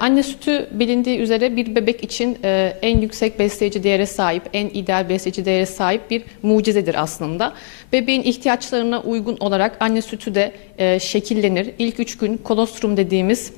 anne sütü bilindiği üzere bir bebek için e, en yüksek besleyici değere sahip, en ideal besleyici değere sahip bir mucizedir aslında. Bebeğin ihtiyaçlarına uygun olarak anne sütü de e, şekillenir. İlk üç gün kolostrum dediğimiz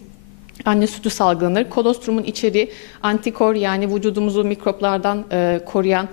anne sütü salgılanır. Kolostrumun içeriği antikor yani vücudumuzu mikroplardan e, koruyan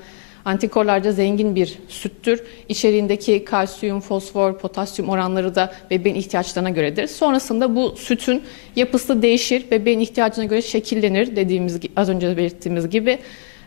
antikorlarca zengin bir süttür. İçeriğindeki kalsiyum, fosfor, potasyum oranları da bebeğin ihtiyaçlarına göredir. Sonrasında bu sütün yapısı değişir, bebeğin ihtiyacına göre şekillenir dediğimiz az önce belirttiğimiz gibi.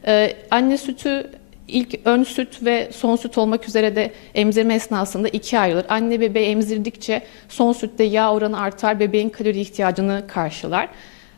Ee, anne sütü ilk ön süt ve son süt olmak üzere de emzirme esnasında ikiye ayrılır. Anne bebeği emzirdikçe son sütte yağ oranı artar, bebeğin kalori ihtiyacını karşılar.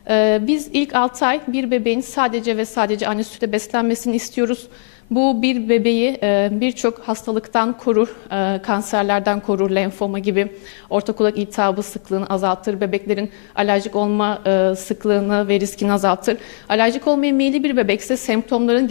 Ee, Biz ilk 6 ay bir bebeğin sadece ve sadece anne sütüyle beslenmesini istiyoruz. Bu bir bebeği e, birçok hastalıktan korur, e, kanserlerden korur, lenfoma gibi orta kulak iltihabı sıklığını azaltır, bebeklerin alerjik olma e, sıklığını ve riskini azaltır. Alerjik olmaya meyilli bir bebekse semptomların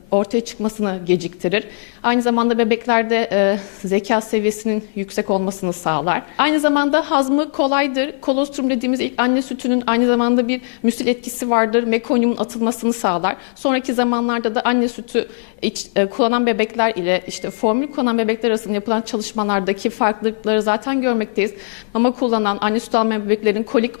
ortaya çıkmasını geciktirir. Aynı zamanda bebeklerde e, zeka seviyesinin yüksek olmasını sağlar. Aynı zamanda hazmı kolaydır. Kolostrum dediğimiz ilk anne sütünün aynı zamanda bir müsil etkisi vardır. Mekonyumun atılmasını sağlar. Sonraki zamanlarda da anne sütü iç- e, kullanan bebekler ile işte formül kullanan bebekler arasında yapılan çalışmalardaki farklılıkları zaten görmekteyiz. Mama kullanan anne sütü almayan bebeklerin kolik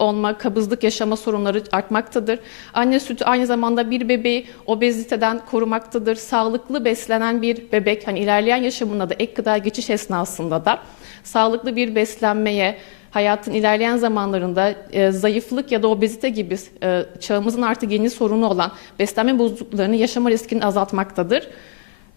olma, kabızlık yaşama sorunları artmaktadır. Anne sütü aynı zamanda bir bebeği obeziteden korumaktadır. Sağlıklı beslenen bir bebek hani ilerleyen yaşamında da ek gıda geçiş esnasında da sağlıklı bir beslenmeye, hayatın ilerleyen zamanlarında e, zayıflık ya da obezite gibi e, çağımızın artık yeni sorunu olan beslenme bozukluklarını yaşama riskini azaltmaktadır.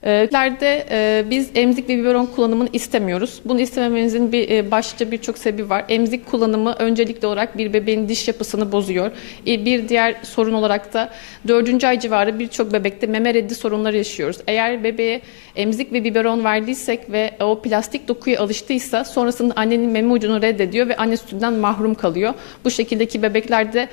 E, ileride e, biz emzik ve biberon kullanımını istemiyoruz. Bunu istemememizin bir e, başlıca birçok sebebi var. Emzik kullanımı öncelikli olarak bir bebeğin diş yapısını bozuyor. E, bir diğer sorun olarak da 4. ay civarı birçok bebekte meme reddi sorunları yaşıyoruz. Eğer bebeğe emzik ve biberon verdiysek ve o plastik dokuya alıştıysa sonrasında annenin meme ucunu reddediyor ve anne sütünden mahrum kalıyor. Bu şekildeki bebeklerde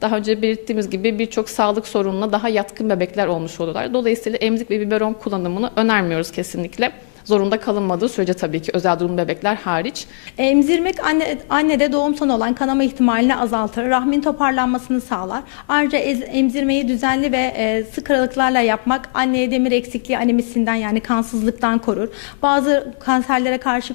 daha önce belirttiğimiz gibi birçok sağlık sorununa daha yatkın bebekler olmuş oluyorlar. Dolayısıyla emzik ve biberon kullanımını önermiyoruz kesinlikle. Zorunda kalınmadığı sürece tabii ki özel durum bebekler hariç. Emzirmek anne, annede doğum sonu olan kanama ihtimalini azaltır, rahmin toparlanmasını sağlar. Ayrıca emzirmeyi düzenli ve e, sık aralıklarla yapmak anneye demir eksikliği anemisinden yani kansızlıktan korur. Bazı kanserlere karşı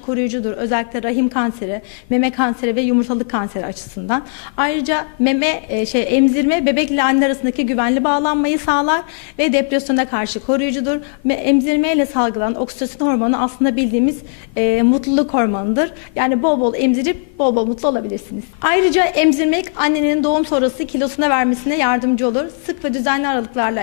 koruyucudur. Özellikle rahim kanseri, meme kanseri ve yumurtalık kanseri açısından. Ayrıca meme e, şey emzirme bebekle anne arasındaki güvenli bağlanmayı sağlar ve depresyona karşı koruyucudur. Me- Emzirmeyle salgılanan oksitosin hormonu aslında bildiğimiz e, mutluluk hormonudur. Yani bol bol emzirip bol bol mutlu olabilirsiniz. Ayrıca emzirmek annenin doğum sonrası kilosuna vermesine yardımcı olur. Sık ve düzenli aralıklarla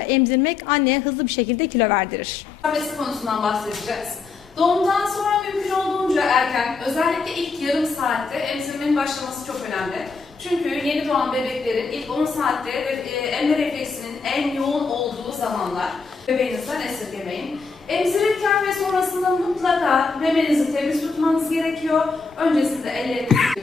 emzirmek anneye hızlı bir şekilde kilo verdirir. Besi konusundan bahsedeceğiz. Doğumdan sonra mümkün olduğunca erken, özellikle ilk yarım saatte emzirmenin başlaması çok önemli. Çünkü yeni doğan bebeklerin ilk 10 saatte e, emme refleksinin en yoğun olduğu zamanlar. Bebeğinizden esirgemeyin. Emzirirken ve sonrasında mutlaka memenizi temiz tutmanız gerekiyor. Öncesinde ellerinizi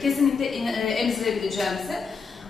kesinlikle in- e, emzirebileceğinizi.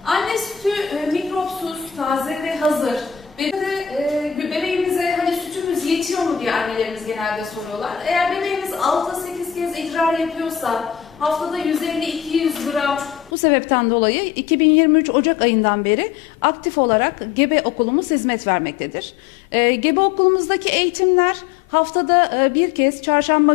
Anne sütü e, mikropsuz, taze ve hazır. Ve de e, bebeğimize hani sütümüz yetiyor mu diye annelerimiz genelde soruyorlar. Eğer bebeğimiz 6-8 kez idrar yapıyorsa haftada 150-200 gram Bu sebepten dolayı 2023 Ocak ayından beri aktif olarak gebe okulumuz hizmet vermektedir. Ee, gebe okulumuzdaki eğitimler haftada e, bir kez çarşamba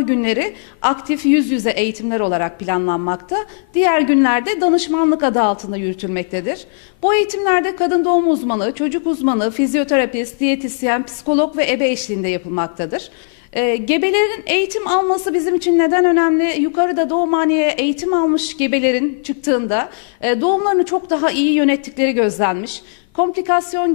günleri aktif yüz yüze eğitimler olarak planlanmakta. Diğer günlerde danışmanlık adı altında yürütülmektedir. Bu eğitimlerde kadın doğum uzmanı, çocuk uzmanı, fizyoterapist, diyetisyen, psikolog ve ebe eşliğinde yapılmaktadır. E, gebelerin eğitim alması bizim için neden önemli? Yukarıda doğumhaneye eğitim almış gebelerin çıktığında e, doğumlarını çok daha iyi yönettikleri gözlenmiş. Komplikasyon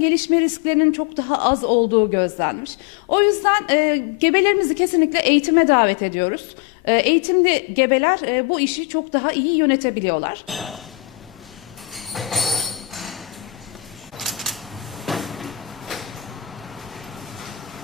gelişme risklerinin çok daha az olduğu gözlenmiş. O yüzden e, gebelerimizi kesinlikle eğitime davet ediyoruz. E, eğitimli gebeler e, bu işi çok daha iyi yönetebiliyorlar.